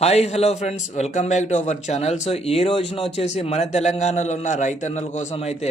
Hi hello friends welcome back to our channel so ఈ రోజున వచ్చేసి మన తెలంగాణలో ఉన్న రైతన్నల కోసం అయితే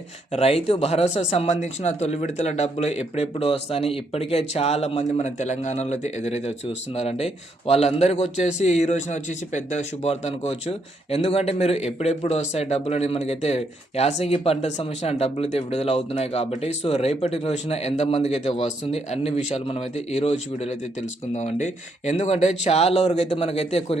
రైతు భరోసా సంబంధించిన తొలి విడతల డబ్బులు ఎప్పుడెప్పుడు వస్తాయని ఇప్పటికే చాలా మంది మన తెలంగాణలో అయితే ఎదురైతే చూస్తున్నారండి. వాళ్ళందరికీ వచ్చేసి ఈ రోజున వచ్చేసి పెద్ద శుభార్త అనుకోవచ్చు. ఎందుకంటే మీరు ఎప్పుడెప్పుడు వస్తాయి డబ్బులు అని మనకైతే యాసంగి పంట సంబంధించిన డబ్బులు అయితే విడుదల అవుతున్నాయి కాబట్టి సో రేపటి రోజున ఎంతమందికి అయితే వస్తుంది అన్ని విషయాలు మనం అయితే ఈ రోజు వీడియోలో అయితే తెలుసుకుందామండి. ఎందుకంటే చాలా వరకు అయితే మనకైతే కొన్ని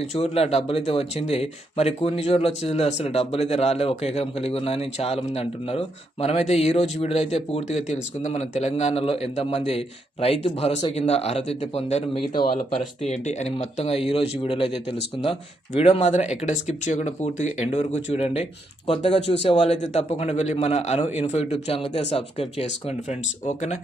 చోట్ల డబ్బులు అయితే వచ్చింది. మరి కొన్ని చోట్ల వచ్చేది అసలు డబ్బులు అయితే రాలే ఒక ఎకరం కలిగి ఉన్నాయని చాలామంది అంటున్నారు. మనమైతే ఈ రోజు వీడియోలో అయితే పూర్తిగా తెలుసుకుందాం. మన తెలంగాణలో ఎంతమంది రైతు భరోసా కింద అర్హత అయితే పొందారు మిగతా వాళ్ళ పరిస్థితి ఏంటి అని మొత్తంగా ఈ రోజు వీడియోలో అయితే తెలుసుకుందాం. వీడియో మాత్రం ఎక్కడ స్కిప్ చేయకుండా పూర్తిగా ఎండ్ వరకు చూడండి. కొత్తగా చూసే వాళ్ళైతే తప్పకుండా వెళ్ళి మన అను ఇన్ఫో యూట్యూబ్ ఛానల్ అయితే సబ్స్క్రైబ్ చేసుకోండి ఫ్రెండ్స్. ఓకేనా?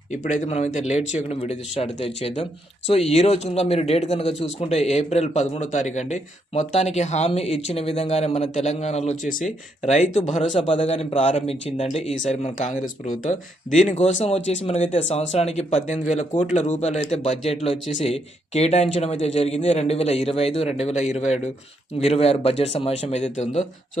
ఇప్పుడైతే మనం అయితే లేట్ చేయకుండా వీడియో స్టార్ట్ అయితే చేద్దాం. సో ఈ రోజు కనుక మీరు డేట్ కనుక చూసుకుంటే ఏప్రిల్ పదమూడో తారీఖు అండి మొత్తానికి హామీ ఇచ్చిన విధంగానే మన తెలంగాణలో వచ్చేసి రైతు భరోసా పథకాన్ని ప్రారంభించిందండి ఈసారి మన కాంగ్రెస్ ప్రభుత్వం. దీనికోసం వచ్చేసి మనకైతే సంవత్సరానికి పద్దెనిమిది వేల కోట్ల రూపాయలు అయితే బడ్జెట్లో వచ్చేసి కేటాయించడం అయితే జరిగింది. రెండు వేల ఇరవై ఐదు రెండు వేల ఇరవై ఏడు ఇరవై ఆరు బడ్జెట్ సమావేశం ఏదైతే ఉందో సో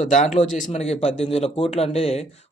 దాంట్లో వచ్చేసి మనకి పద్దెనిమిది వేల కోట్లు అంటే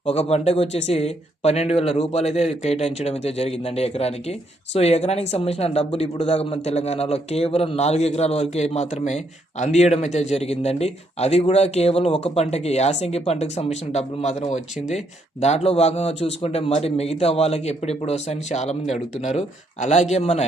ఒక పంటకు వచ్చేసి పన్నెండు వేల రూపాయలు అయితే కేటాయించడం అయితే జరిగిందండి ఎకరానికి. సో ఎకరానికి సంబంధించిన డబ్బులు ఇప్పుడు దాకా మన తెలంగాణలో కేవలం నాలుగు ఎకరాల వరకే మాత్రమే అందియడం అయితే జరిగిందండి. అది కూడా కేవలం ఒక పంటకి యాసంగి పంటకు సంబంధించిన డబ్బులు మాత్రం వచ్చింది. దాంట్లో భాగంగా చూసుకుంటే మరి మిగతా వాళ్ళకి ఎప్పుడెప్పుడు వస్తాయని చాలామంది అడుగుతున్నారు. అలాగే మన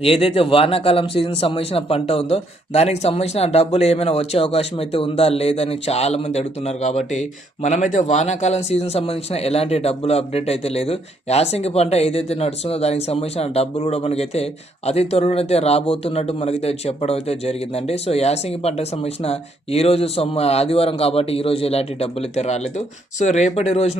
ఏదైతే వానాకాలం సీజన్ సంబంధించిన పంట ఉందో దానికి సంబంధించిన డబ్బులు ఏమైనా వచ్చే అవకాశం అయితే ఉందా లేదని చాలామంది అడుగుతున్నారు కాబట్టి మనమైతే వానాకాలం సీజన్ సంబంధించిన ఎలాంటి డబ్బులు అప్డేట్ అయితే లేదు. యాసంగి పంట ఏదైతే నడుస్తుందో దానికి సంబంధించిన డబ్బులు కూడా మనకైతే అతి త్వరలో అయితే రాబోతున్నట్టు మనకైతే చెప్పడం అయితే జరిగిందండి. సో యాసంగి పంటకు సంబంధించిన ఈరోజు సొమ్మ ఆదివారం కాబట్టి ఈ రోజు ఎలాంటి డబ్బులు అయితే రాలేదు. సో రేపటి రోజు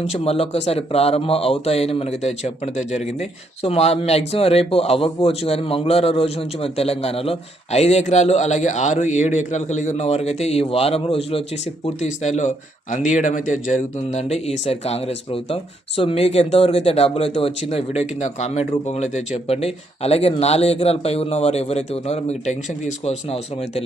నుంచి మళ్ళొక్కసారి ప్రారంభం అవుతాయని మనకైతే చెప్పడం అయితే జరిగింది. సో మా మ్యాక్సిమం రేపు అవ్వకపోవచ్చు కానీ మంగళవారం రోజు నుంచి మన తెలంగాణలో ఐదు ఎకరాలు అలాగే ఆరు ఏడు ఎకరాలు కలిగి ఉన్న వారికైతే ఈ వారం రోజులు వచ్చేసి పూర్తి స్థాయిలో అందియడం అయితే జరుగుతుందండి ఈసారి కాంగ్రెస్ ప్రభుత్వం. సో మీకు ఎంతవరకు అయితే డబ్బులు అయితే వచ్చిందో వీడియో కింద కామెంట్ రూపంలో అయితే చెప్పండి. అలాగే నాలుగు ఎకరాల పై ఉన్న వారు ఎవరైతే ఉన్నారో మీకు టెన్షన్ తీసుకోవాల్సిన అవసరం అయితే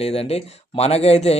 లేదండి. మనకైతే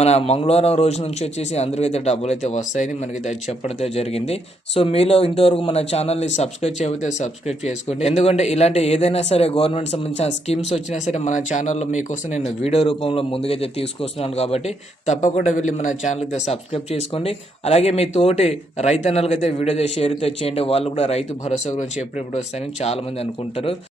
మన మంగళవారం రోజు నుంచి వచ్చేసి అందరికైతే డబ్బులు అయితే వస్తాయని మనకైతే చెప్పడం జరిగింది. సో మీలో ఇంతవరకు మన ఛానల్ని సబ్స్క్రైబ్ చేయకపోతే సబ్స్క్రైబ్ చేసుకోండి. ఎందుకంటే ఇలాంటి ఏదైనా సరే గవర్నమెంట్ సంబంధించిన స్కీమ్స్ వచ్చినా సరే మన ఛానల్లో మీకోసం నేను వీడియో రూపంలో ముందుగైతే తీసుకొస్తున్నాను కాబట్టి తప్పకుండా వెళ్ళి మన ఛానల్ అయితే సబ్స్క్రైబ్ చేసుకోండి. అలాగే మీ తోటి రైతన్నలకైతే వీడియో అయితే షేర్ అయితే చేయండి. వాళ్ళు కూడా రైతు భరోసా గురించి ఎప్పుడెప్పుడు వస్తాయని చాలామంది అనుకుంటారు.